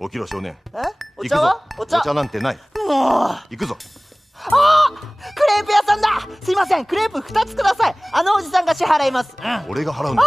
起きろ少年。え？お茶は？お茶？お茶なんてない。もう。行くぞ。あクレープ屋さんだ！すいません。クレープ2つください。あのおじさんが支払います。うん。俺が払うんだ。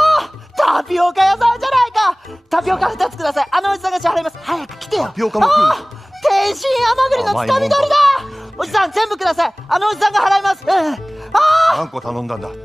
タピオカ屋さんじゃないか！タピオカ2つください。あのおじさんが支払います。早く来てよ。タピオカも天津甘栗のつかみ取りだ！おじさん全部ください。あのおじさんが払います。うん。あ何個頼んだんだ？ー大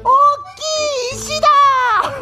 きい石だ！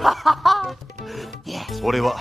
俺は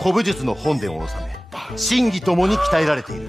古武術の本殿を治め真偽ともに鍛えられている。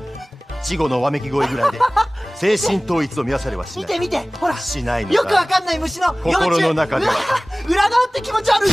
稚語のわめき声ぐらいで 精神統一を見やされはしない。見て見てほらしないのかよくわかんない虫の幼虫。心の中では。裏側って気持ち悪い。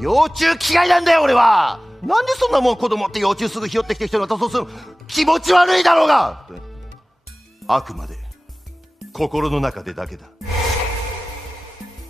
幼虫嫌いなんだよ俺は。なんでそんなもん子供って幼虫すぐ拾ってきて人に渡そうする。の気持ち悪いだろうが。あくまで心の中でだけだ。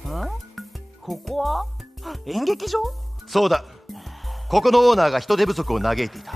ここは？演劇場？そうだここのオーナーが人手不足を嘆いていた。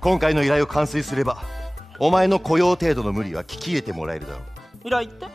今回の依頼を完遂すればお前の雇用程度の無理は聞き入れてもらえるだろう。依頼って？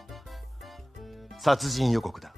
殺人予告だ